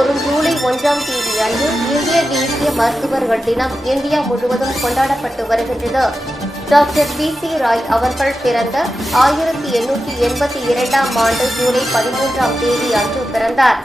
ஆண்டுதோறும் ஜூலை ஒன்றாம் தேதி அன்று இந்திய தேசிய மருத்துவர்கள் தினம் இந்தியா முழுவதும் கொண்டாடப்பட்டு வருகின்றது. டாக்டர் பி சி ராய் அவர்கள் பிறந்த ஆயிரத்தி எண்ணூற்றி எண்பத்தி இரண்டாம் ஆண்டு ஜூலை பதிமூன்றாம் தேதி அன்று பிறந்தார்.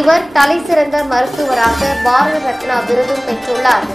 இவர் தலைசிறந்த மருத்துவராக பாரத ரத்னா விருதும் பெற்றுள்ளார்.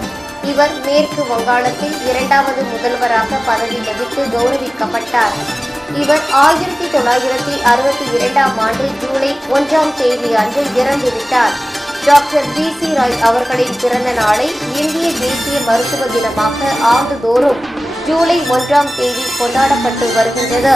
இவர் மேற்கு வங்காளத்தில் இரண்டாவது முதல்வராக பதவி வகித்து கௌரவிக்கப்பட்டார். இவர் ஆயிரத்தி தொள்ளாயிரத்தி அறுபத்தி இரண்டாம் ஆண்டு ஜூலை ஒன்றாம் தேதி அன்று இறந்துவிட்டார். டாக்டர் பி சி ராய் அவர்களின் பிறந்த நாளை இந்திய தேசிய மருத்துவ தினமாக ஆண்டுதோறும் ஜூலை ஒன்றாம் தேதி கொண்டாடப்பட்டு வருகின்றது.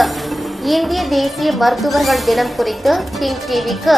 இந்திய தேசிய மருத்துவர்கள் தினம் குறித்து கிங் டிவிக்கு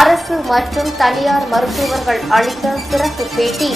அரசு மற்றும் தனியார் மருத்துவர்கள் அளித்த சிறப்பு பேட்டி.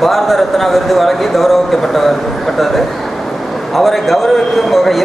பாரத ரத்னா விருது வழங்கி கௌரவிக்கப்பட்டவர் பட்டது. அவரை கௌரவிக்கும் வகையில்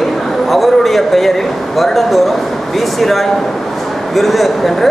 அவருடைய பெயரில் வருடந்தோறும் பிசி ராய் விருது என்று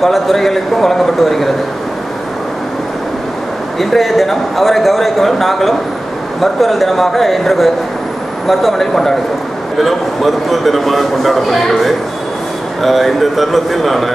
பல துறைகளுக்கும் வழங்கப்பட்டு வருகிறது. இன்றைய தினம் அவரை கௌரவிக்கவும் நாங்களும் மருத்துவர்கள் தினமாக இன்று மருத்துவமனையில் கொண்டாடுகிறோம். தினம் மருத்துவ தினமாக கொண்டாடப்படுகிறது. இந்த தருணத்தில் நான்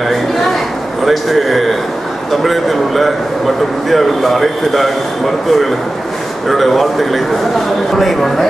அனைத்து தமிழகத்தில் உள்ள மற்றும் இந்தியாவில் உள்ள அனைத்து டா- மருத்துவர்களுக்கும் என்னுடைய வாழ்த்துக்களை ஜூலை ஒன்று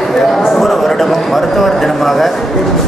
ஒவ்வொரு வருடமும் மருத்துவர் தினமாக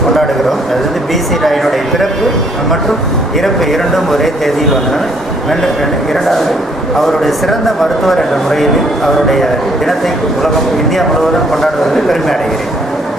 கொண்டாடுகிறோம். அது வந்து பிசி ராயனுடைய பிறப்பு மற்றும் இறப்பு இரண்டும் ஒரே தேதியில் வந்தன. ரெண்டு- ரெண்டு- இரண்டாவது அவருடைய சிறந்த மருத்துவர் என்ற முறையில் அவருடைய தினத்தை உலகம் இந்தியா முழுவதும் கொண்டாடுவதில் பெருமை அடைகிறேன்.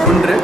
இன்று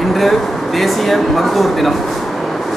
இன்று தேசிய மருத்துவர் தினம்.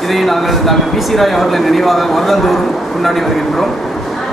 இதை நாங்கள் நாங்கள் பிசி ராய் அவர்களின் நினைவாக வருடந்தோறும் கொண்டாடி வருகின்றோம்.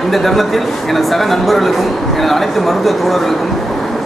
இந்த தருணத்தில் எனது சக நண்பர்களுக்கும் எனது அனைத்து மருத்துவ தோழர்களுக்கும்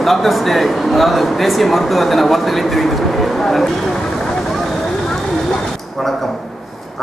டாக்டர்ஸ் டே அதாவது தேசிய மருத்துவ தின வாழ்த்துக்களை தெரிவித்துக் நன்றி. வணக்கம்.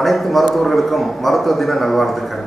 அனைத்து மருத்துவர்களுக்கும் மருத்துவ தின நல்வாழ்த்துக்கள்.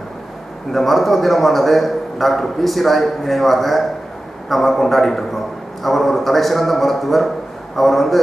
இந்த மருத்துவ தினமானது டாக்டர் பி சி ராய் நினைவாக நம்ம கொண்டாடிட்டு இருக்கோம். அவர் ஒரு தலைசிறந்த மருத்துவர். அவர் வந்து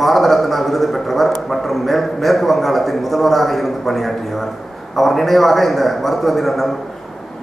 பாரத ரத்னா விருது பெற்றவர் மற்றும் மேல் மேற்கு வங்காளத்தின் முதல்வராக இருந்து பணியாற்றியவர். அவர் நினைவாக இந்த மருத்துவ தின நல்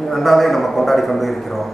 நன்றாலே நம்ம கொண்டாடி கொண்டு இருக்கிறோம்.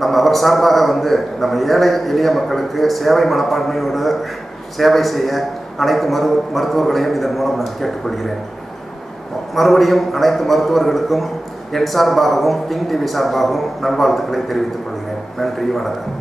நம்ம அவர் சார்பாக வந்து நம்ம ஏழை எளிய மக்களுக்கு சேவை மனப்பான்மையோடு சேவை செய்ய அனைத்து மரு மருத்துவர்களையும் இதன் மூலம் நான் கேட்டுக்கொள்கிறேன். மறுபடியும் அனைத்து மருத்துவர்களுக்கும் என் சார்பாகவும் கிங் டிவி சார்பாகவும் நல்வாழ்த்துக்களை தெரிவித்துக் கொள்கிறேன். நன்றி வணக்கம்.